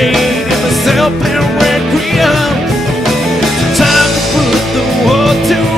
in the self and requiem. Time to put the world to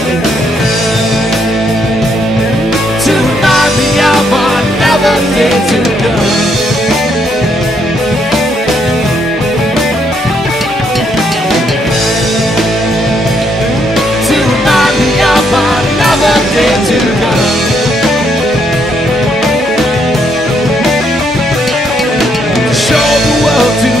show the world to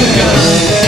lugar.